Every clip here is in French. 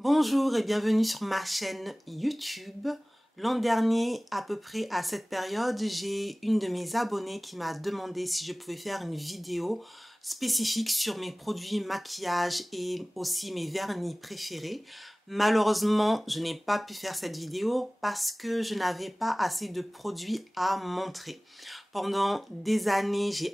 Bonjour et bienvenue sur ma chaîne YouTube. L'an dernier, à peu près à cette période, j'ai une de mes abonnées qui m'a demandé si je pouvais faire une vidéo spécifique sur mes produits maquillage et aussi mes vernis préférés. Malheureusement, je n'ai pas pu faire cette vidéo parce que je n'avais pas assez de produits à montrer. Pendant des années, j'ai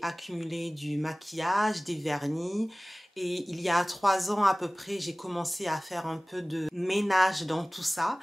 accumulé du maquillage, des vernis et il y a trois ans à peu près, j'ai commencé à faire un peu de ménage dans tout ça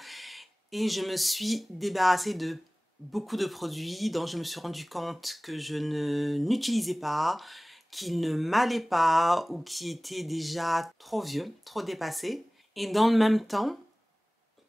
et je me suis débarrassée de beaucoup de produits dont je me suis rendu compte que je n'utilisais pas, qui ne m'allaient pas ou qui étaient déjà trop vieux, trop dépassés. Et dans le même temps,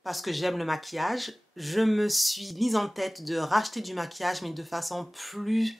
parce que j'aime le maquillage, je me suis mise en tête de racheter du maquillage, mais de façon plus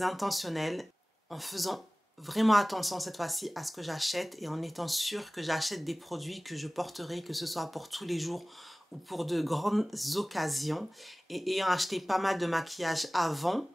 intentionnelle, en faisant vraiment attention cette fois-ci à ce que j'achète et en étant sûre que j'achète des produits que je porterai, que ce soit pour tous les jours ou pour de grandes occasions. Et ayant acheté pas mal de maquillage avant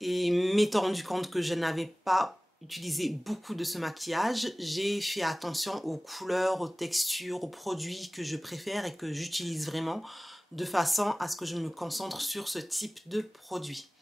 et m'étant rendu compte que je n'avais pas utiliser beaucoup de ce maquillage, j'ai fait attention aux couleurs, aux textures, aux produits que je préfère et que j'utilise vraiment de façon à ce que je me concentre sur ce type de produit.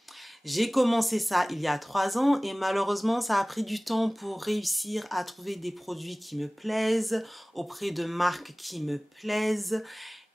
J'ai commencé ça il y a trois ans et malheureusement ça a pris du temps pour réussir à trouver des produits qui me plaisent, auprès de marques qui me plaisent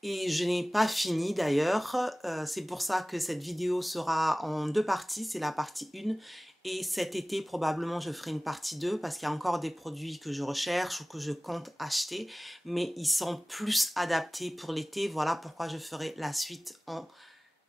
et je n'ai pas fini d'ailleurs. Euh, c'est pour ça que cette vidéo sera en deux parties. C'est la partie 1 et cet été, probablement, je ferai une partie 2 parce qu'il y a encore des produits que je recherche ou que je compte acheter. Mais ils sont plus adaptés pour l'été. Voilà pourquoi je ferai la suite en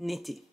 été.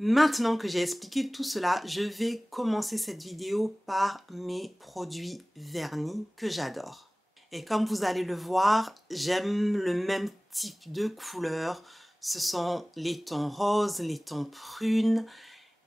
Maintenant que j'ai expliqué tout cela, je vais commencer cette vidéo par mes produits vernis que j'adore. Et comme vous allez le voir, j'aime le même type de couleur. Ce sont les tons roses, les tons prunes,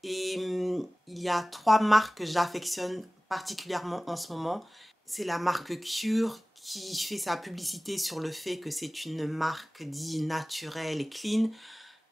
et hum, il y a trois marques que j'affectionne particulièrement en ce moment. C'est la marque Cure qui fait sa publicité sur le fait que c'est une marque dit naturelle et clean.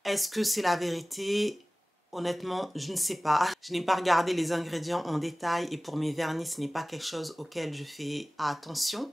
Est-ce que c'est la vérité? Honnêtement, je ne sais pas. Je n'ai pas regardé les ingrédients en détail et pour mes vernis, ce n'est pas quelque chose auquel je fais attention.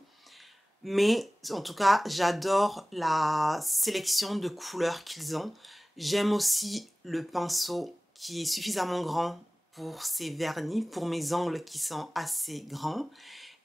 Mais en tout cas, j'adore la sélection de couleurs qu'ils ont. J'aime aussi le pinceau qui est suffisamment grand pour ces vernis, pour mes ongles qui sont assez grands.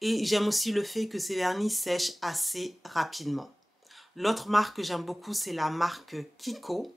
Et j'aime aussi le fait que ces vernis sèchent assez rapidement. L'autre marque que j'aime beaucoup, c'est la marque Kiko,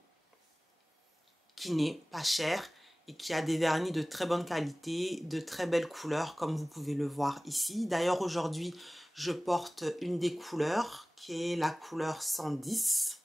qui n'est pas chère et qui a des vernis de très bonne qualité, de très belles couleurs, comme vous pouvez le voir ici. D'ailleurs, aujourd'hui, je porte une des couleurs, qui est la couleur 110.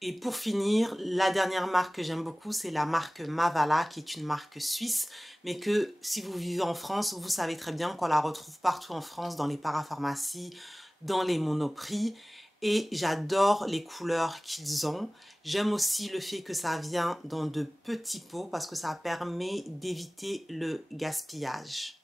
Et pour finir, la dernière marque que j'aime beaucoup, c'est la marque Mavala, qui est une marque suisse, mais que si vous vivez en France, vous savez très bien qu'on la retrouve partout en France, dans les parapharmacies, dans les monoprix. Et j'adore les couleurs qu'ils ont. J'aime aussi le fait que ça vient dans de petits pots parce que ça permet d'éviter le gaspillage.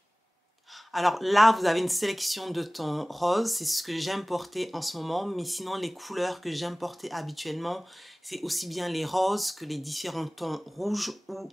Alors là, vous avez une sélection de tons roses, c'est ce que j'aime porter en ce moment, mais sinon les couleurs que j'aime porter habituellement, c'est aussi bien les roses que les différents tons rouges ou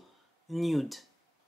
nude.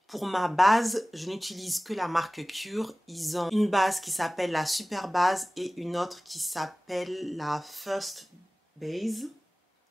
Pour ma base, je n'utilise que la marque Cure. Ils ont une base qui s'appelle la Super Base et une autre qui s'appelle la First Base.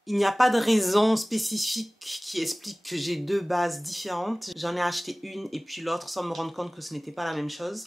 Il n'y a pas de raison spécifique qui explique que j'ai deux bases différentes. J'en ai acheté une et puis l'autre sans me rendre compte que ce n'était pas la même chose.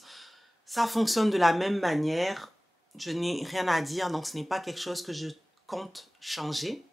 Ça fonctionne de la même manière. Je n'ai rien à dire, donc ce n'est pas quelque chose que je compte changer.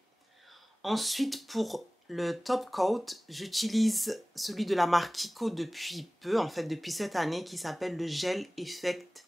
Ensuite, pour le top coat, j'utilise celui de la marque Kiko depuis peu, en fait depuis cette année, qui s'appelle le Gel Effect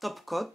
Top Coat.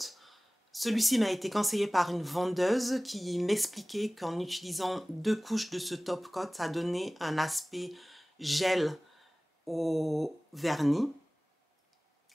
Celui-ci m'a été conseillé par une vendeuse qui m'expliquait qu'en utilisant deux couches de ce top coat, ça donnait un aspect gel au vernis.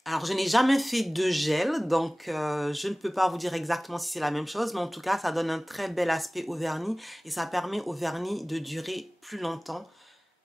Alors, je n'ai jamais fait de gel, donc euh, je ne peux pas vous dire exactement si c'est la même chose, mais en tout cas, ça donne un très bel aspect au vernis et ça permet au vernis de durer plus longtemps.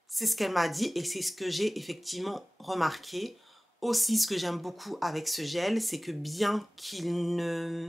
C'est ce qu'elle m'a dit et c'est ce que j'ai effectivement remarqué. Aussi, ce que j'aime beaucoup avec ce gel, c'est que bien qu'il ne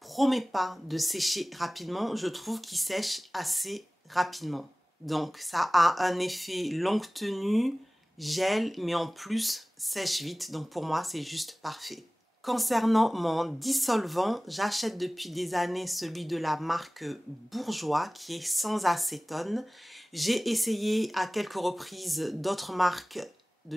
promet pas de sécher rapidement, je trouve qu'il sèche assez rapidement. Donc, ça a un effet longue tenue, gel, mais en plus sèche vite. Donc, pour moi, c'est juste parfait. Concernant mon dissolvant, j'achète depuis des années celui de la marque Bourgeois qui est sans acétone. J'ai essayé à quelques reprises d'autres marques de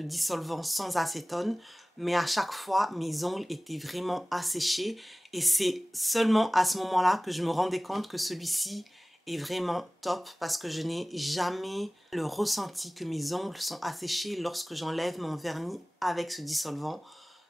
dissolvant sans acétone, mais à chaque fois mes ongles étaient vraiment asséchés et c'est seulement à ce moment-là que je me rendais compte que celui-ci est vraiment top parce que je n'ai jamais le ressenti que mes ongles sont asséchés lorsque j'enlève mon vernis avec ce dissolvant.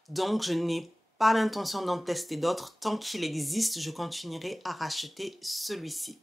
Donc je n'ai pas l'intention d'en tester d'autres. Tant qu'il existe, je continuerai à racheter celui-ci.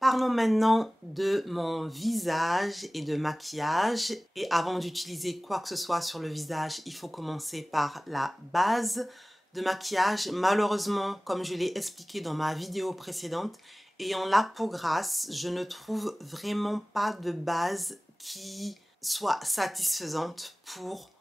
Parlons maintenant de mon visage et de maquillage. Et avant d'utiliser quoi que ce soit sur le visage, il faut commencer par la base de maquillage. Malheureusement, comme je l'ai expliqué dans ma vidéo précédente, ayant la peau grasse, je ne trouve vraiment pas de base qui soit satisfaisante pour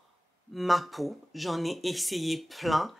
ma peau. J'en ai essayé plein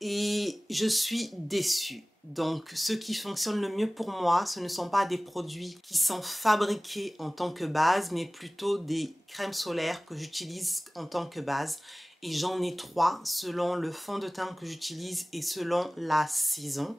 et je suis déçue. Donc, ce qui fonctionne le mieux pour moi, ce ne sont pas des produits qui sont fabriqués en tant que base, mais plutôt des crèmes solaires que j'utilise en tant que base. Et j'en ai trois selon le fond de teint que j'utilise et selon la saison.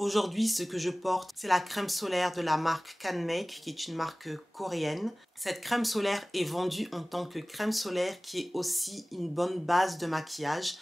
Aujourd'hui, ce que je porte, c'est la crème solaire de la marque CanMake, qui est une marque coréenne. Cette crème solaire est vendue en tant que crème solaire, qui est aussi une bonne base de maquillage.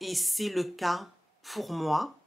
Et c'est le cas pour moi.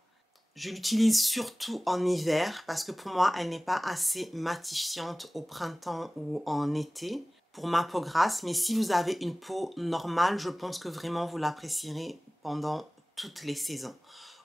Je l'utilise surtout en hiver parce que pour moi, elle n'est pas assez matifiante au printemps ou en été pour ma peau grasse. Mais si vous avez une peau normale, je pense que vraiment vous l'apprécierez pendant toutes les saisons.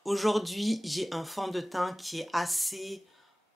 Aujourd'hui, j'ai un fond de teint qui est assez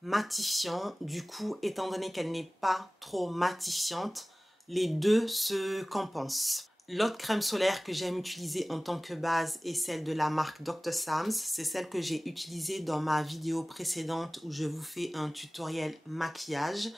matifiant. Du coup, étant donné qu'elle n'est pas trop matifiante, les deux se compensent. L'autre crème solaire que j'aime utiliser en tant que base est celle de la marque Dr. Sam's. C'est celle que j'ai utilisée dans ma vidéo précédente où je vous fais un tutoriel maquillage.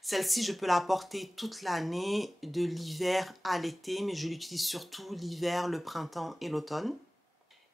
Celle-ci, je peux la porter toute l'année, de l'hiver à l'été, mais je l'utilise surtout l'hiver, le printemps et l'automne.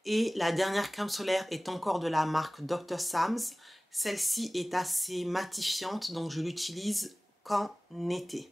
Et la dernière crème solaire est encore de la marque Dr. Sam's. Celle-ci est assez matifiante, donc je l'utilise qu'en été.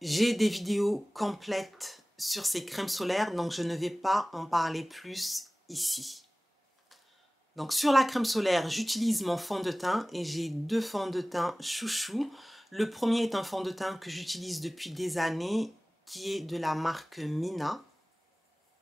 J'ai des vidéos complètes sur ces crèmes solaires, donc je ne vais pas en parler plus ici. Donc sur la crème solaire, j'utilise mon fond de teint et j'ai deux fonds de teint chouchou. Le premier est un fond de teint que j'utilise depuis des années qui est de la marque Mina.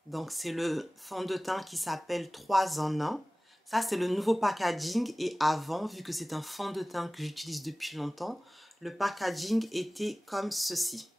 Donc, c'est le fond de teint qui s'appelle 3 en 1. Ça, c'est le nouveau packaging. Et avant, vu que c'est un fond de teint que j'utilise depuis longtemps, le packaging était comme ceci.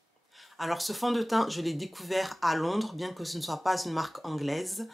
Alors, ce fond de teint, je l'ai découvert à Londres, bien que ce ne soit pas une marque anglaise.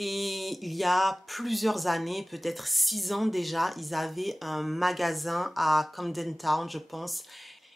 Et il y a plusieurs années, peut-être 6 ans déjà, ils avaient un magasin à Camden Town, je pense.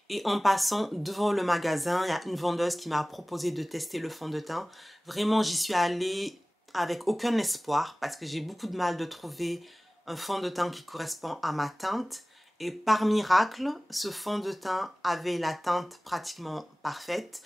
Et en passant devant le magasin, il y a une vendeuse qui m'a proposé de tester le fond de teint. Vraiment, j'y suis allée avec aucun espoir parce que j'ai beaucoup de mal de trouver un fond de teint qui correspond à ma teinte. Et par miracle, ce fond de teint avait la teinte pratiquement parfaite.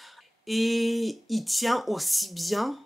Et il tient aussi bien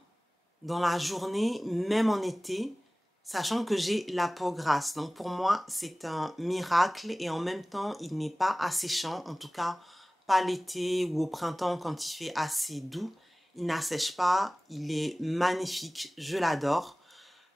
dans la journée, même en été, sachant que j'ai la peau grasse. Donc pour moi, c'est un miracle et en même temps, il n'est pas asséchant, en tout cas pas l'été ou au printemps quand il fait assez doux. Il n'assèche pas, il est magnifique, je l'adore.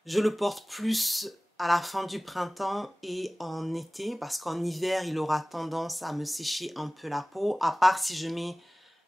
Je le porte plus à la fin du printemps et en été parce qu'en hiver, il aura tendance à me sécher un peu la peau, à part si je mets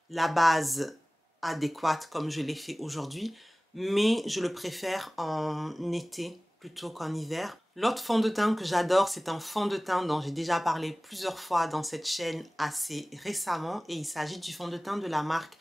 la base adéquate comme je l'ai fait aujourd'hui. Mais je le préfère en été plutôt qu'en hiver. L'autre fond de teint que j'adore, c'est un fond de teint dont j'ai déjà parlé plusieurs fois dans cette chaîne assez récemment et il s'agit du fond de teint de la marque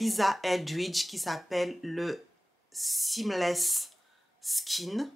Lisa Eldridge qui s'appelle le Seamless Skin.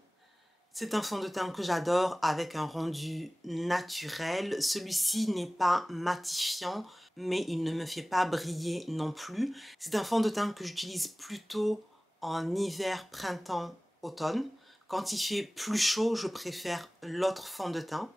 C'est un fond de teint que j'adore avec un rendu naturel. Celui-ci n'est pas matifiant, mais il ne me fait pas briller non plus. C'est un fond de teint que j'utilise plutôt en hiver, printemps, automne. Quand il fait plus chaud, je préfère l'autre fond de teint.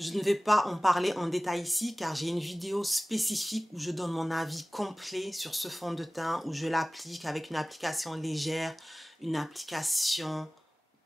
Je ne vais pas en parler en détail ici car j'ai une vidéo spécifique où je donne mon avis complet sur ce fond de teint, où je l'applique avec une application légère, une application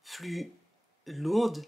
plus lourde.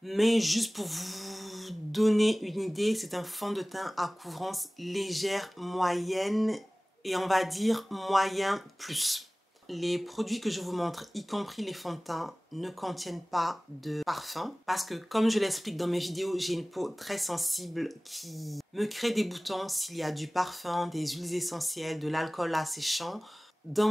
Mais juste pour vous donner une idée, c'est un fond de teint à couvrance légère, moyenne et on va dire moyen plus. Les produits que je vous montre, y compris les fonds de teint, ne contiennent pas de parfum parce que comme je l'explique dans mes vidéos, j'ai une peau très sensible qui me crée des boutons s'il y a du parfum, des huiles essentielles, de l'alcool asséchant dans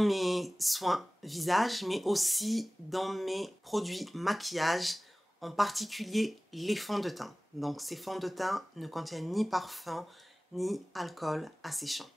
mes soins visage, mais aussi dans mes produits maquillage, en particulier les fonds de teint. Donc ces fonds de teint ne contiennent ni parfum ni alcool asséchant.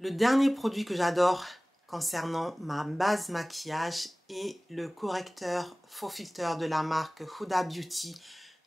Le dernier produit que j'adore concernant ma base maquillage est le correcteur faux filter de la marque Huda Beauty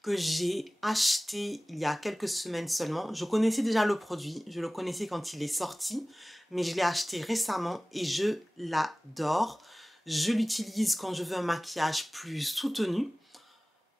que j'ai acheté il y a quelques semaines seulement. Je connaissais déjà le produit, je le connaissais quand il est sorti, mais je l'ai acheté récemment et je l'adore. Je l'utilise quand je veux un maquillage plus soutenu.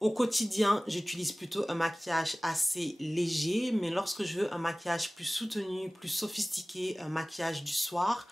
Au quotidien, j'utilise plutôt un maquillage assez léger, mais lorsque je veux un maquillage plus soutenu, plus sophistiqué, un maquillage du soir,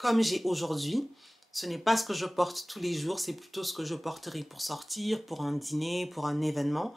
comme j'ai aujourd'hui, ce n'est pas ce que je porte tous les jours, c'est plutôt ce que je porterai pour sortir, pour un dîner, pour un événement.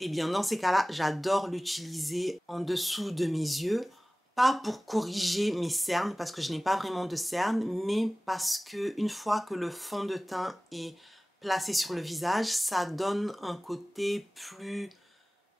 Et eh bien dans ces cas-là, j'adore l'utiliser en dessous de mes yeux, pas pour corriger mes cernes parce que je n'ai pas vraiment de cernes, mais parce que une fois que le fond de teint est placé sur le visage, ça donne un côté plus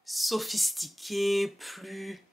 sophistiqué, plus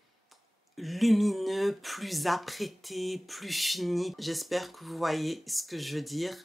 lumineux, plus apprêté, plus fini. J'espère que vous voyez ce que je veux dire.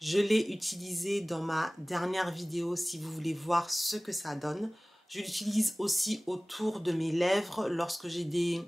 Je l'ai utilisé dans ma dernière vidéo si vous voulez voir ce que ça donne. Je l'utilise aussi autour de mes lèvres lorsque j'ai des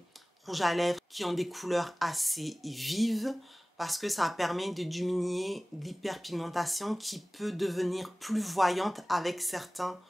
rouges à lèvres qui ont des couleurs assez vives parce que ça permet de diminuer l'hyperpigmentation qui peut devenir plus voyante avec certains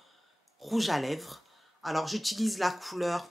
rouges à lèvres. Alors j'utilise la couleur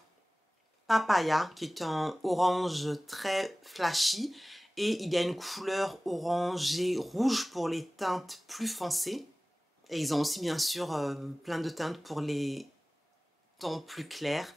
Papaya qui est un orange très flashy et il y a une couleur orangée rouge pour les teintes plus foncées. Et ils ont aussi bien sûr euh, plein de teintes pour les tons plus clairs.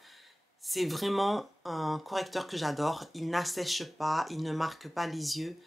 C'est vraiment un correcteur que j'adore. Il n'assèche pas, il ne marque pas les yeux.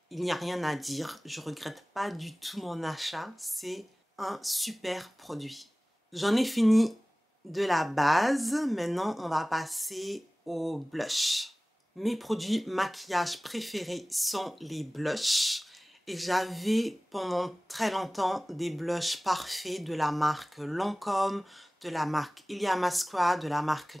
Il n'y a rien à dire. Je regrette pas du tout mon achat. C'est un super produit. J'en ai fini de la base. Maintenant, on va passer au blush. Mes produits maquillage préférés sont les blushs. Et j'avais pendant très longtemps des blushs parfaits de la marque Lancôme, de la marque Ilia Mascara, de la marque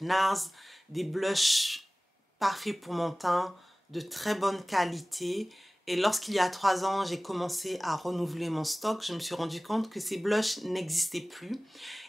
NARS, des blushs parfaits pour mon teint, de très bonne qualité. Et lorsqu'il y a trois ans, j'ai commencé à renouveler mon stock, je me suis rendu compte que ces blushs n'existaient plus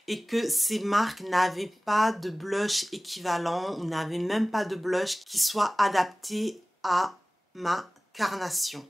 et que ces marques n'avaient pas de blush équivalent ou n'avaient même pas de blush qui soit adapté à ma carnation.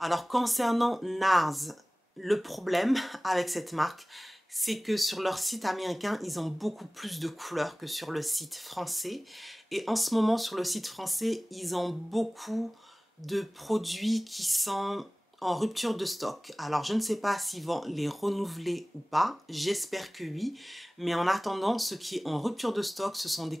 Alors concernant NARS, le problème avec cette marque, c'est que sur leur site américain, ils ont beaucoup plus de couleurs que sur le site français. Et en ce moment, sur le site français, ils ont beaucoup de produits qui sont en rupture de stock. Alors, je ne sais pas s'ils vont les renouveler ou pas. J'espère que oui. Mais en attendant, ce qui est en rupture de stock, ce sont des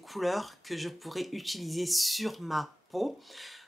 couleurs que je pourrais utiliser sur ma peau.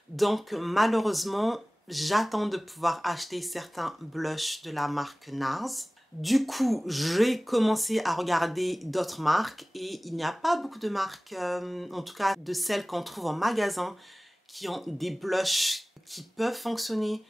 Donc, malheureusement, j'attends de pouvoir acheter certains blushs de la marque NARS. Du coup, j'ai commencé à regarder d'autres marques et il n'y a pas beaucoup de marques, euh, en tout cas de celles qu'on trouve en magasin, qui ont des blushs qui peuvent fonctionner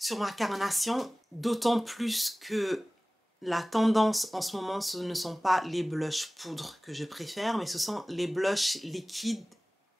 sur ma carnation, d'autant plus que la tendance en ce moment, ce ne sont pas les blushs poudre que je préfère, mais ce sont les blushs liquides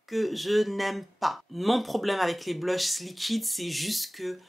que je n'aime pas. Mon problème avec les blushs liquides, c'est juste que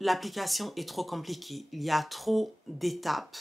l'application est trop compliquée. Il y a trop d'étapes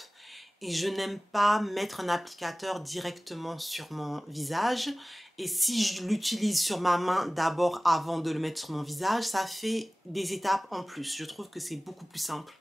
et je n'aime pas mettre un applicateur directement sur mon visage. Et si je l'utilise sur ma main d'abord avant de le mettre sur mon visage, ça fait des étapes en plus. Je trouve que c'est beaucoup plus simple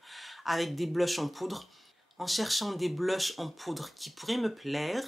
avec des blushs en poudre. En cherchant des blushs en poudre qui pourraient me plaire,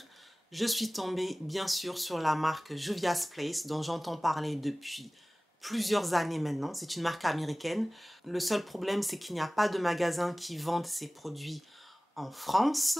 je suis tombée bien sûr sur la marque Juvia's Place dont j'entends parler depuis plusieurs années maintenant. C'est une marque américaine. Le seul problème, c'est qu'il n'y a pas de magasin qui vende ces produits en France.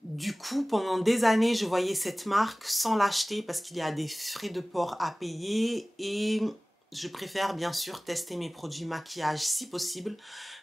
Du coup, pendant des années, je voyais cette marque sans l'acheter parce qu'il y a des frais de port à payer et je préfère bien sûr tester mes produits maquillage si possible.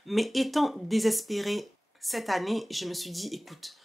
Mais étant désespérée cette année, je me suis dit, écoute,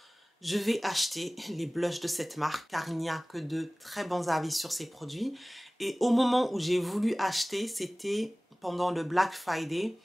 je vais acheter les blushs de cette marque car il n'y a que de très bons avis sur ces produits. Et au moment où j'ai voulu acheter, c'était pendant le Black Friday.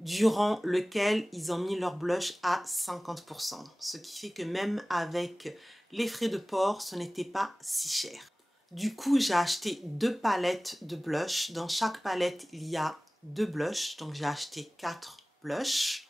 Durant lequel ils ont mis leur blush à 50%. Ce qui fait que même avec les frais de port, ce n'était pas si cher. Du coup, j'ai acheté deux palettes de blush. Dans chaque palette, il y a deux blushs. Donc, j'ai acheté quatre blushs.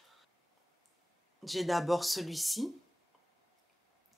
J'ai d'abord celui-ci,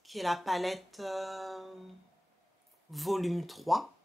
qui est la palette euh, volume 3.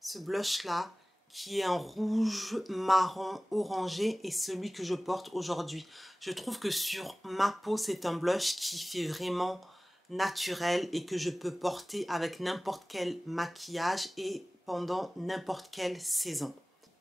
Ce blush-là, qui est un rouge marron orangé et celui que je porte aujourd'hui. Je trouve que sur ma peau, c'est un blush qui fait vraiment naturel et que je peux porter avec n'importe quel maquillage et pendant n'importe quelle saison.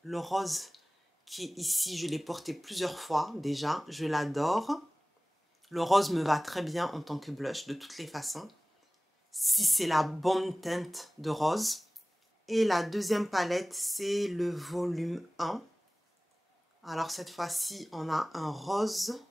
Le rose qui est ici, je l'ai porté plusieurs fois déjà, je l'adore. Le rose me va très bien en tant que blush de toutes les façons. Si c'est la bonne teinte de rose, et la deuxième palette, c'est le volume 1. Alors cette fois-ci, on a un rose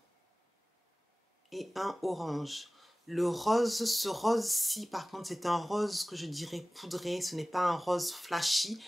et un orange. Le rose, ce rose-ci, par contre, c'est un rose que je dirais poudré. Ce n'est pas un rose flashy.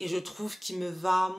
Et je trouve qu'il me va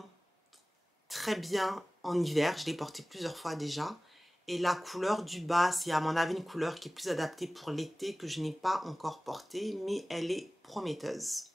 très bien en hiver. Je l'ai porté plusieurs fois déjà. Et la couleur du bas, c'est à mon avis une couleur qui est plus adaptée pour l'été que je n'ai pas encore portée. Mais elle est prometteuse.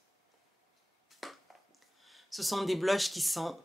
Ce sont des blushs qui sont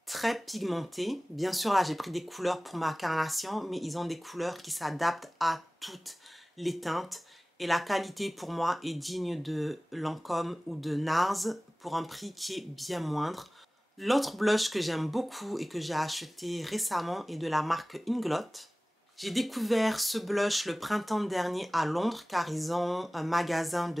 très pigmentés. Bien sûr, là, j'ai pris des couleurs pour ma carnation, mais ils ont des couleurs qui s'adaptent à toutes les teintes. Et la qualité, pour moi, est digne de Lancôme ou de NARS pour un prix qui est bien moindre. L'autre blush que j'aime beaucoup et que j'ai acheté récemment est de la marque Inglot. J'ai découvert ce blush le printemps dernier à Londres car ils ont un magasin de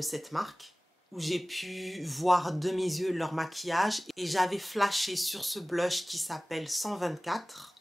cette marque où j'ai pu voir de mes yeux leur maquillage et j'avais flashé sur ce blush qui s'appelle 124.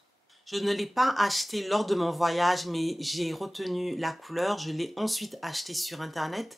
Je ne l'ai pas acheté lors de mon voyage mais j'ai retenu la couleur. Je l'ai ensuite acheté sur internet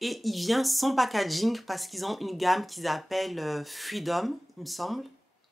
et il vient sans packaging parce qu'ils ont une gamme qu'ils appellent euh, Freedom, il me semble.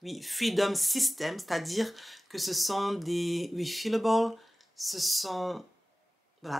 Oui, Freedom System, c'est-à-dire que ce sont des refillables, ce sont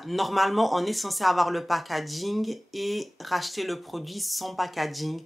Normalement, on est censé avoir le packaging et racheter le produit sans packaging.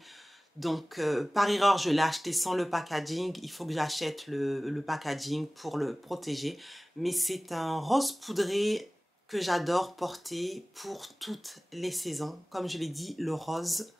Donc, euh, par erreur, je l'ai acheté sans le packaging. Il faut que j'achète le, le, packaging pour le protéger. Mais c'est un rose poudré que j'adore porter pour toutes les saisons. Comme je l'ai dit, le rose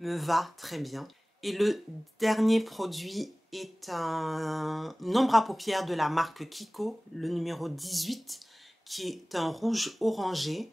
me va très bien. Et le dernier produit est un ombre à paupières de la marque Kiko, le numéro 18 qui est un rouge orangé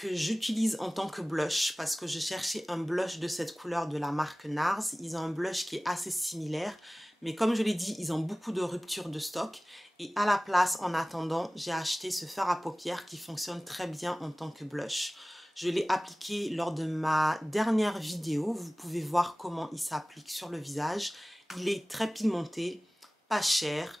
que j'utilise en tant que blush parce que je cherchais un blush de cette couleur de la marque NARS. Ils ont un blush qui est assez similaire, mais comme je l'ai dit, ils ont beaucoup de ruptures de stock. Et à la place, en attendant, j'ai acheté ce fard à paupières qui fonctionne très bien en tant que blush. Je l'ai appliqué lors de ma dernière vidéo. Vous pouvez voir comment il s'applique sur le visage. Il est très pigmenté, pas cher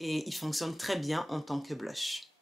et il fonctionne très bien en tant que blush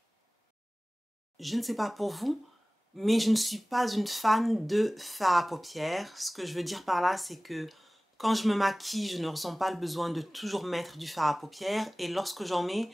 je ne sais pas pour vous, mais je ne suis pas une fan de fard à paupières. Ce que je veux dire par là, c'est que quand je me maquille, je ne ressens pas le besoin de toujours mettre du fard à paupières. Et lorsque j'en mets,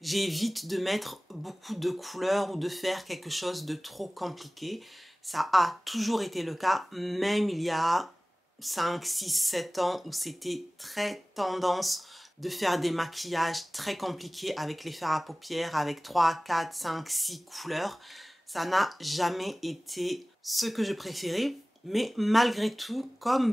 j'évite de mettre beaucoup de couleurs ou de faire quelque chose de trop compliqué. Ça a toujours été le cas, même il y a 5, 6, 7 ans où c'était très tendance de faire des maquillages très compliqués avec les fards à paupières, avec 3, 4, 5, 6 couleurs. Ça n'a jamais été ce que je préférais. Mais malgré tout, comme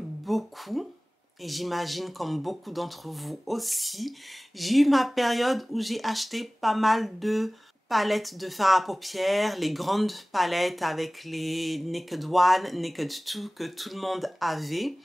beaucoup, et j'imagine comme beaucoup d'entre vous aussi, j'ai eu ma période où j'ai acheté pas mal de palettes de fards à paupières, les grandes palettes avec les Naked One, Naked Two que tout le monde avait.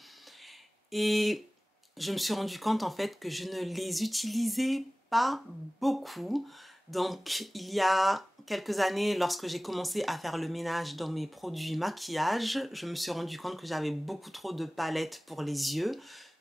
Et je me suis rendu compte en fait que je ne les utilisais pas beaucoup. Donc il y a quelques années, lorsque j'ai commencé à faire le ménage dans mes produits maquillage, je me suis rendu compte que j'avais beaucoup trop de palettes pour les yeux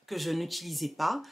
que je n'utilisais pas.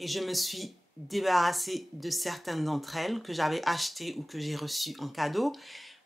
Et je me suis débarrassée de certaines d'entre elles que j'avais achetées ou que j'ai reçues en cadeau.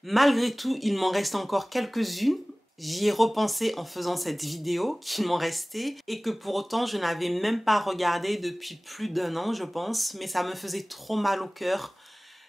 Malgré tout, il m'en reste encore quelques-unes J'y ai repensé en faisant cette vidéo qui m'en restait et que pour autant je n'avais même pas regardé depuis plus d'un an je pense mais ça me faisait trop mal au cœur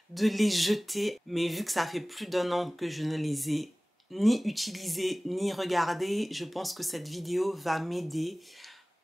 de les jeter mais vu que ça fait plus d'un an que je ne les ai ni utilisés ni regardés je pense que cette vidéo va m'aider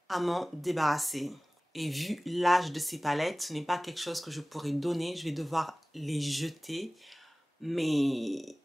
à m'en débarrasser. Et vu l'âge de ces palettes, ce n'est pas quelque chose que je pourrais donner. Je vais devoir les jeter. Mais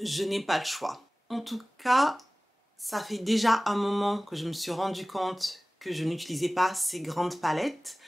je n'ai pas le choix. En tout cas, ça fait déjà un moment que je me suis rendu compte que je n'utilisais pas ces grandes palettes.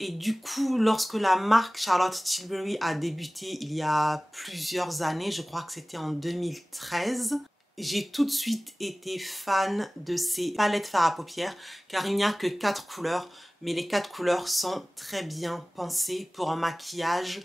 Et du coup, lorsque la marque Charlotte Tilbury a débuté il y a plusieurs années, je crois que c'était en 2013, j'ai tout de suite été fan de ces palettes fard à paupières car il n'y a que quatre couleurs, mais les quatre couleurs sont très bien pensées pour un maquillage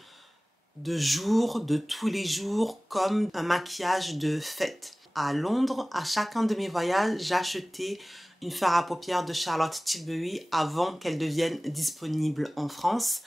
de jour, de tous les jours, comme un maquillage de fête. À Londres, à chacun de mes voyages, j'achetais une fard à paupières de Charlotte Tilbury avant qu'elle devienne disponible en France.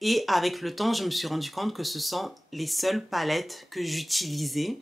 Et avec le temps, je me suis rendu compte que ce sont les seules palettes que j'utilisais.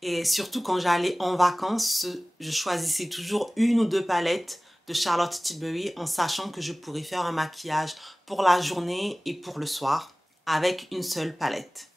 Et surtout quand j'allais en vacances, je choisissais toujours une ou deux palettes de Charlotte Tilbury en sachant que je pourrais faire un maquillage pour la journée et pour le soir avec une seule palette.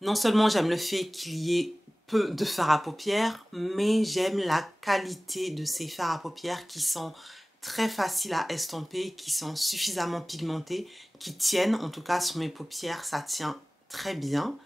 Non seulement j'aime le fait qu'il y ait de fard à paupières, mais j'aime la qualité de ces fards à paupières qui sont très faciles à estomper, qui sont suffisamment pigmentés, qui tiennent, en tout cas sur mes paupières, ça tient très bien.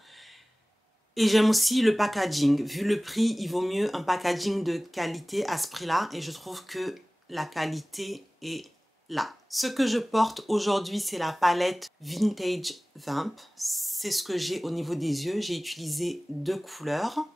Et j'aime aussi le packaging. Vu le prix, il vaut mieux un packaging de qualité à ce prix-là. Et je trouve que la qualité est là. Ce que je porte aujourd'hui, c'est la palette Vintage Vamp. C'est ce que j'ai au niveau des yeux. J'ai utilisé deux couleurs.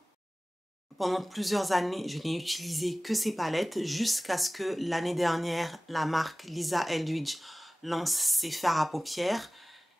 Pendant plusieurs années, je n'ai utilisé que ces palettes jusqu'à ce que l'année dernière, la marque Lisa Eldridge lance ses fards à paupières.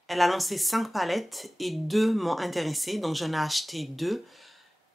Elle a lancé cinq palettes et deux m'ont intéressée, donc j'en ai acheté deux.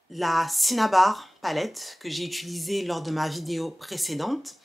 La Cinnabar palette que j'ai utilisée lors de ma vidéo précédente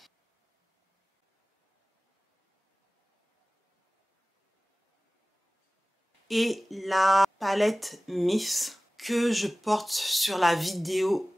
et la palette Miss que je porte sur la vidéo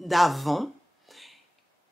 d'avant.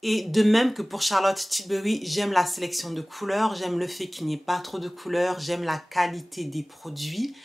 Et de même que pour Charlotte Tilbury, j'aime la sélection de couleurs, j'aime le fait qu'il n'y ait pas trop de couleurs, j'aime la qualité des produits.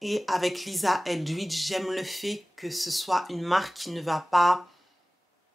Et avec Lisa Eldridge, j'aime le fait que ce soit une marque qui ne va pas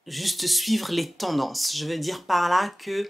juste suivre les tendances. Je veux dire par là que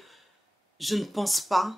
je ne pense pas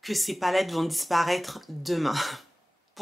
que ces palettes vont disparaître demain.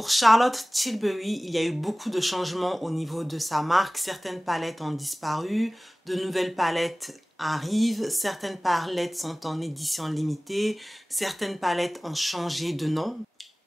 Pour Charlotte Tilbury, il y a eu beaucoup de changements au niveau de sa marque. Certaines palettes ont disparu, de nouvelles palettes arrivent, certaines palettes sont en édition limitée, certaines palettes ont changé de nom.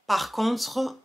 Par contre,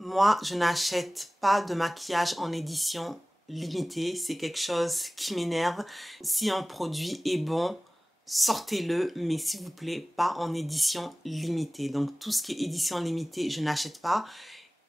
moi, je n'achète pas de maquillage en édition limitée. C'est quelque chose qui m'énerve. Si un produit est bon, sortez-le, mais s'il vous plaît, pas en édition limitée. Donc, tout ce qui est édition limitée, je n'achète pas.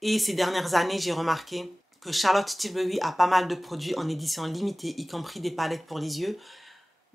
Et ces dernières années, j'ai remarqué que Charlotte Tilbury a pas mal de produits en édition limitée, y compris des palettes pour les yeux.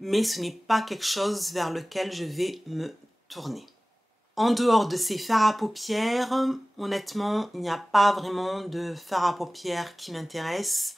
Mais ce n'est pas quelque chose vers lequel je vais me tourner. En dehors de ces fards à paupières, honnêtement, il n'y a pas vraiment de fards à paupières qui m'intéressent.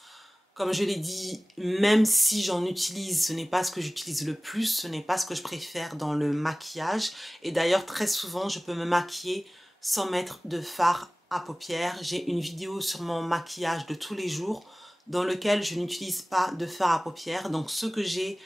Comme je l'ai dit, même si j'en utilise, ce n'est pas ce que j'utilise le plus, ce n'est pas ce que je préfère dans le maquillage. Et d'ailleurs, très souvent, je peux me maquiller sans mettre de fard paupières. J'ai une vidéo sur mon maquillage de tous les jours dans lequel je n'utilise pas de fard à paupières. Donc ce que j'ai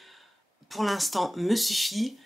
pour l'instant me suffit.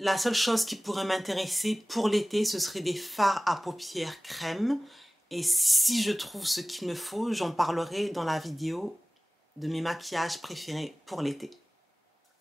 La seule chose qui pourrait m'intéresser pour l'été, ce serait des fards à paupières crème. Et si je trouve ce qu'il me faut, j'en parlerai dans la vidéo de mes maquillages préférés pour l'été.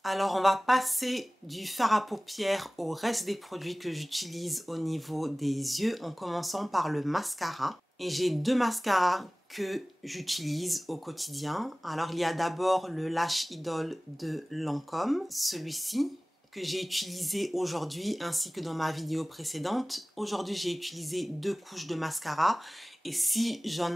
Alors, on va passer du fard à paupières au reste des produits que j'utilise au niveau des yeux en commençant par le mascara. Et j'ai deux mascaras que j'utilise au quotidien. Alors, il y a d'abord le Lash Idol de Lancôme, celui-ci que j'ai utilisé aujourd'hui ainsi que dans ma vidéo précédente. Aujourd'hui, j'ai utilisé deux couches de mascara et si j'en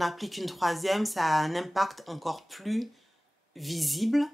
applique une troisième, ça a un impact encore plus visible.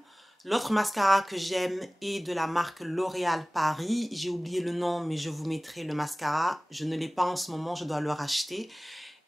L'autre mascara que j'aime est de la marque L'Oréal Paris. J'ai oublié le nom, mais je vous mettrai le mascara. Je ne l'ai pas en ce moment, je dois le racheter.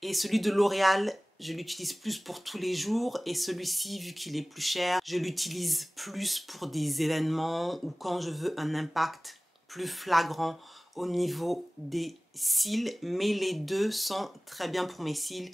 Et celui de L'Oréal, je l'utilise plus pour tous les jours. Et celui-ci, vu qu'il est plus cher, je l'utilise plus pour des événements ou quand je veux un impact plus flagrant au niveau des cils. Mais les deux sont très bien pour mes cils.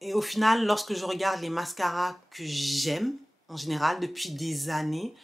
Et au final, lorsque je regarde les mascaras que j'aime, en général depuis des années.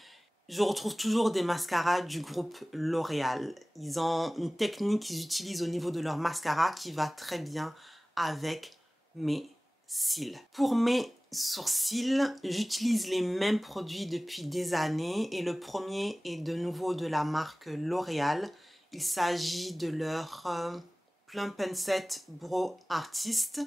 je retrouve toujours des mascaras du groupe L'Oréal. Ils ont une technique qu'ils utilisent au niveau de leur mascara qui va très bien avec mes cils. Pour mes sourcils, j'utilise les mêmes produits depuis des années et le premier est de nouveau de la marque L'Oréal. Il s'agit de leur euh, Plum Pencet Bro Artist.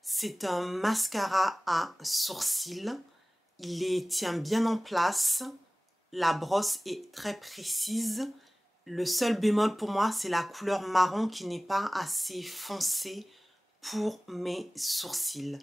C'est un mascara à sourcils. Il les tient bien en place. La brosse est très précise. Le seul bémol pour moi, c'est la couleur marron qui n'est pas assez foncée pour mes sourcils.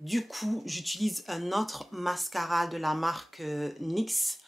Du coup, j'utilise un autre mascara de la marque euh, NYX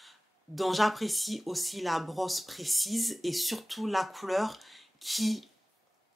dont j'apprécie aussi la brosse précise et surtout la couleur qui,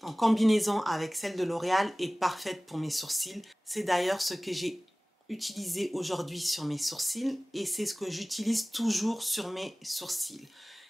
en combinaison avec celle de L'Oréal, est parfaite pour mes sourcils. C'est d'ailleurs ce que j'ai utilisé aujourd'hui sur mes sourcils et c'est ce que j'utilise toujours sur mes sourcils.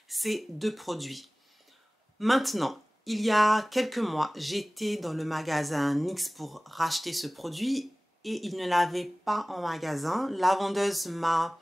Ces deux produits. Maintenant, il y a quelques mois, j'étais dans le magasin NYX pour racheter ce produit et il ne l'avait pas en magasin. La vendeuse m'a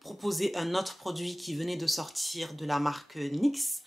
proposé un autre produit qui venait de sortir de la marque NYX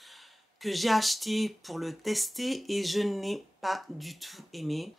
que j'ai acheté pour le tester et je n'ai pas du tout aimé.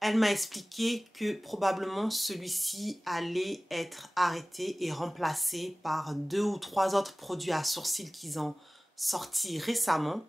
Elle m'a expliqué que probablement celui-ci allait être arrêté et remplacé par deux ou trois autres produits à sourcils qu'ils ont sortis récemment.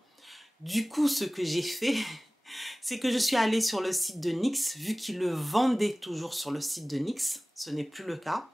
Du coup, ce que j'ai fait, c'est que je suis allée sur le site de NYX, vu qu'ils le vendaient toujours sur le site de NYX, ce n'est plus le cas,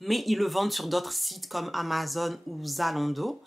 mais ils le vendent sur d'autres sites comme Amazon ou Zalando.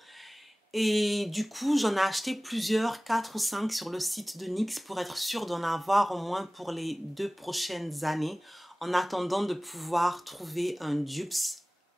Et du coup, j'en ai acheté plusieurs, 4 ou 5 sur le site de NYX pour être sûr d'en avoir au moins pour les deux prochaines années en attendant de pouvoir trouver un dupes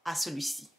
à celui-ci.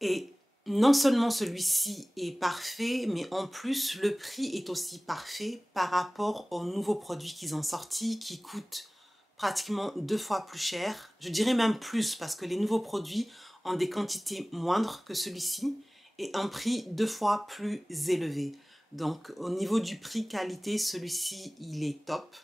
Et non seulement celui-ci est parfait, mais en plus le prix est aussi parfait par rapport aux nouveaux produits qu'ils ont sortis qui coûtent pratiquement deux fois plus cher. Je dirais même plus parce que les nouveaux produits ont des quantités moindres que celui-ci et un prix deux fois plus élevé. Donc au niveau du prix qualité, celui-ci, il est top.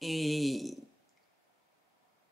Et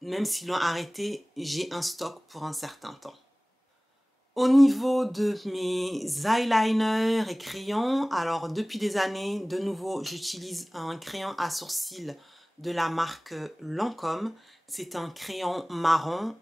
même s'ils l'ont arrêté, j'ai un stock pour un certain temps. Au niveau de mes eyeliners et crayons, alors depuis des années, de nouveau, j'utilise un crayon à sourcils de la marque Lancôme. C'est un crayon marron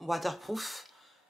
waterproof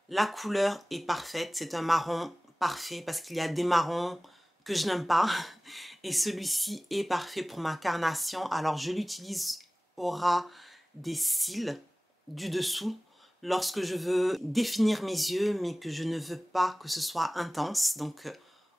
la couleur est parfaite. C'est un marron parfait parce qu'il y a des marrons que je n'aime pas. Et celui-ci est parfait pour ma carnation. Alors, je l'utilise au ras des cils du dessous lorsque je veux définir mes yeux mais que je ne veux pas que ce soit intense. Donc,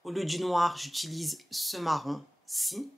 au lieu du noir, j'utilise ce marron-ci.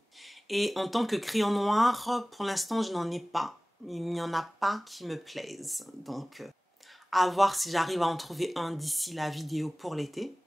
Et en tant que crayon noir, pour l'instant, je n'en ai pas. Il n'y en a pas qui me plaisent. Donc, à voir si j'arrive à en trouver un d'ici la vidéo pour l'été.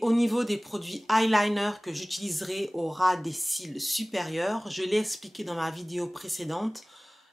Au niveau des produits eyeliner que j'utiliserai au ras des cils supérieurs, je l'ai expliqué dans ma vidéo précédente,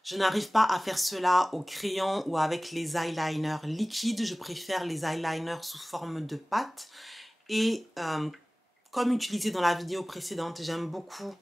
je n'arrive pas à faire cela au crayon ou avec les eyeliners liquides. Je préfère les eyeliners sous forme de pâte. Et euh, comme utilisé dans la vidéo précédente, j'aime beaucoup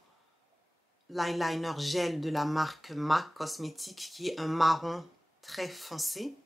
l'eyeliner gel de la marque MAC Cosmetics qui est un marron très foncé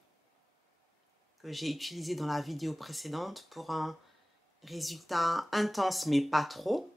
que j'ai utilisé dans la vidéo précédente pour un résultat intense mais pas trop.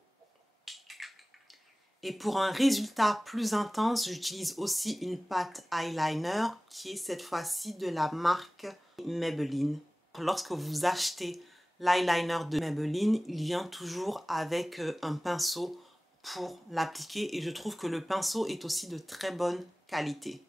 Et pour un résultat plus intense, j'utilise aussi une pâte eyeliner qui est cette fois-ci de la marque Maybelline. Lorsque vous achetez l'eyeliner de Maybelline, il vient toujours avec euh, un pinceau pour l'appliquer et je trouve que le pinceau est aussi de très bonne qualité.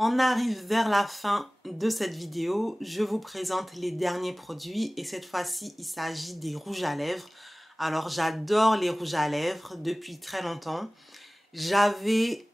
On arrive vers la fin de cette vidéo. Je vous présente les derniers produits et cette fois-ci, il s'agit des rouges à lèvres. Alors, j'adore les rouges à lèvres depuis très longtemps. J'avais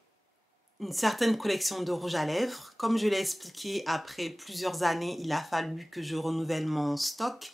une certaine collection de rouges à lèvres. Comme je l'ai expliqué, après plusieurs années, il a fallu que je renouvelle mon stock.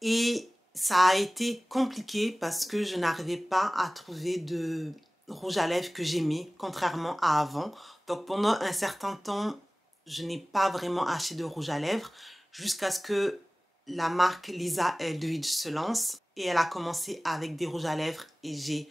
Et ça a été compliqué parce que je n'arrivais pas à trouver de rouge à lèvres que j'aimais, contrairement à avant. Donc pendant un certain temps, je n'ai pas vraiment acheté de rouge à lèvres jusqu'à ce que la marque Lisa Eldridge se lance et elle a commencé avec des rouges à lèvres et j'ai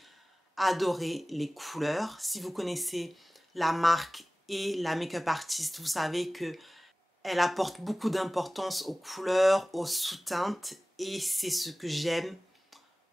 adoré les couleurs. Si vous connaissez la marque et la make-up artiste, vous savez que Elle apporte beaucoup d'importance aux couleurs, aux sous-teintes et c'est ce que j'aime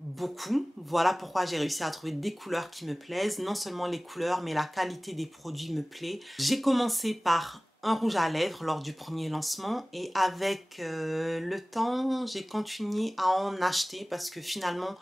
beaucoup. Voilà pourquoi j'ai réussi à trouver des couleurs qui me plaisent. Non seulement les couleurs, mais la qualité des produits me plaît. J'ai commencé par un rouge à lèvres lors du premier lancement et avec euh, le temps, j'ai continué à en acheter parce que finalement,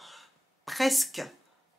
presque,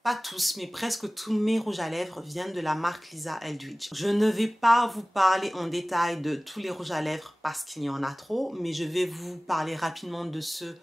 pas tous, mais presque tous mes rouges à lèvres viennent de la marque Lisa Eldridge. Je ne vais pas vous parler en détail de tous les rouges à lèvres parce qu'il y en a trop, mais je vais vous parler rapidement de ceux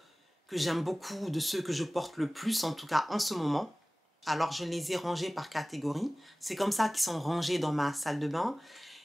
que j'aime beaucoup, de ceux que je porte le plus, en tout cas en ce moment. Alors, je les ai rangés par catégorie. C'est comme ça qu'ils sont rangés dans ma salle de bain.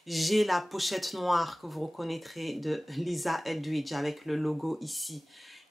J'ai la pochette noire que vous reconnaîtrez de Lisa Eldridge avec le logo ici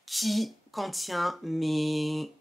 qui contient mes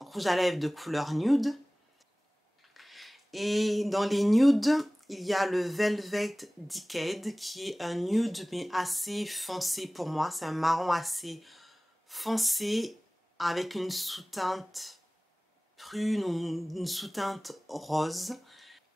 rouges à lèvres de couleur nude. Et dans les nudes, il y a le Velvet Decade qui est un nude mais assez foncé pour moi. C'est un marron assez foncé avec une sous-teinte prune ou une sous-teinte rose.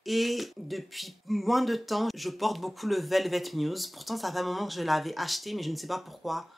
Et depuis moins de temps, je porte beaucoup le Velvet Muse. Pourtant, ça fait un moment que je l'avais acheté, mais je ne sais pas pourquoi.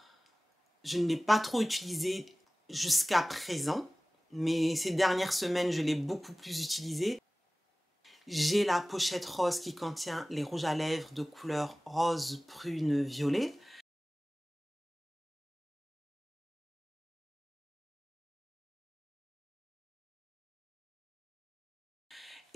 Je ne l'ai pas trop utilisé jusqu'à présent. Mais ces dernières semaines, je l'ai beaucoup plus utilisé. J'ai la pochette rose qui contient les rouges à lèvres de couleur rose, prune, violet.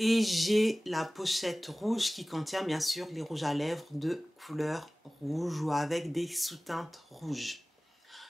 Et j'ai la pochette rouge qui contient bien sûr les rouges à lèvres de couleur rouge ou avec des sous-teintes rouges.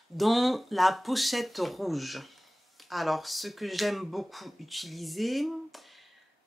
Dans la pochette rouge, alors ce que j'aime beaucoup utiliser,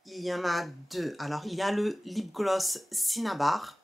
il y en a deux. Alors il y a le lip gloss Cinnabar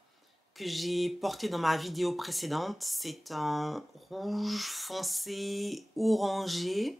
que j'ai porté dans ma vidéo précédente. C'est un rouge foncé orangé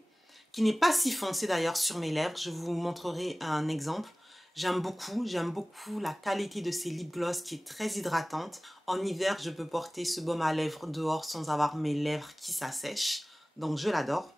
qui n'est pas si foncé d'ailleurs sur mes lèvres. Je vous montrerai un exemple. J'aime beaucoup, j'aime beaucoup la qualité de ces lip gloss qui est très hydratante. En hiver, je peux porter ce baume à lèvres dehors sans avoir mes lèvres qui s'assèchent. Donc je l'adore.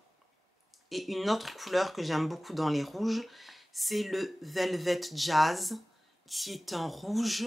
Et une autre couleur que j'aime beaucoup dans les rouges, c'est le Velvet Jazz, qui est un rouge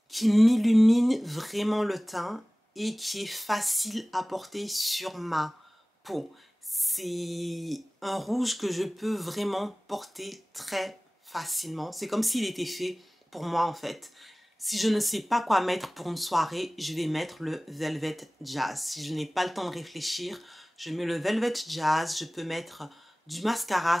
qui m'illumine vraiment le teint et qui est facile à porter sur ma peau. C'est un rouge que je peux vraiment porter très facilement. C'est comme s'il était fait pour moi en fait. Si je ne sais pas quoi mettre pour une soirée, je vais mettre le Velvet Jazz. Si je n'ai pas le temps de réfléchir, je mets le Velvet Jazz. Je peux mettre du mascara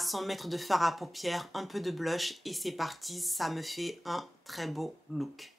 sans mettre de fard à paupières, un peu de blush et c'est parti. Ça me fait un très beau look.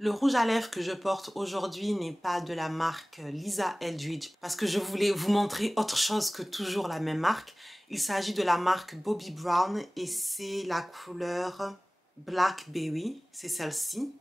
Le rouge à lèvres que je porte aujourd'hui n'est pas de la marque Lisa Eldridge parce que je voulais vous montrer autre chose que toujours la même marque. Il s'agit de la marque Bobbi Brown et c'est la couleur Blackberry, c'est celle-ci.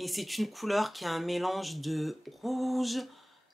Et c'est une couleur qui a un mélange de rouge,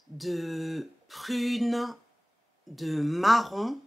de prune, de marron.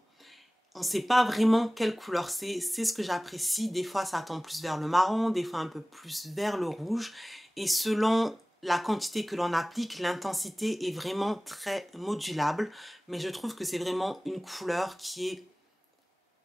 On ne sait pas vraiment quelle couleur c'est, c'est ce que j'apprécie. Des fois ça tend plus vers le marron, des fois un peu plus vers le rouge. Et selon la quantité que l'on applique, l'intensité est vraiment très modulable. Mais je trouve que c'est vraiment une couleur qui est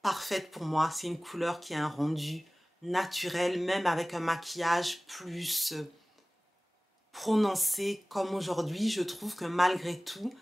parfaite pour moi. C'est une couleur qui a un rendu naturel, même avec un maquillage plus euh, prononcé comme aujourd'hui. Je trouve que malgré tout,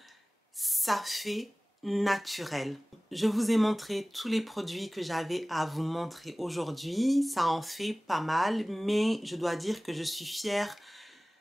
ça fait naturel. Je vous ai montré tous les produits que j'avais à vous montrer aujourd'hui. Ça en fait pas mal, mais je dois dire que je suis fière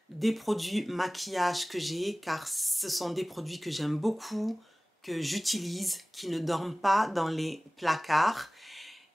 des produits maquillage que j'ai car ce sont des produits que j'aime beaucoup, que j'utilise, qui ne dorment pas dans les placards.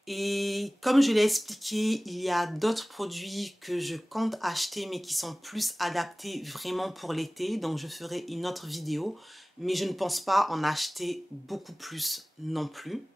Et comme je l'ai expliqué, il y a d'autres produits que je compte acheter mais qui sont plus adaptés vraiment pour l'été. Donc je ferai une autre vidéo. Mais je ne pense pas en acheter beaucoup plus non plus.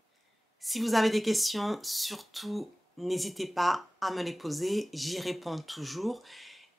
Si vous avez des questions, surtout n'hésitez pas à me les poser. J'y réponds toujours.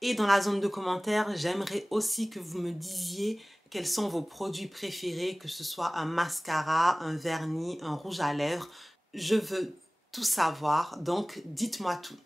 Et dans la zone de commentaires, j'aimerais aussi que vous me disiez quels sont vos produits préférés, que ce soit un mascara, un vernis, un rouge à lèvres. Je veux tout savoir, donc dites-moi tout.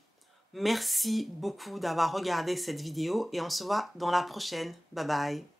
Merci beaucoup d'avoir regardé cette vidéo et on se voit dans la prochaine. Bye bye.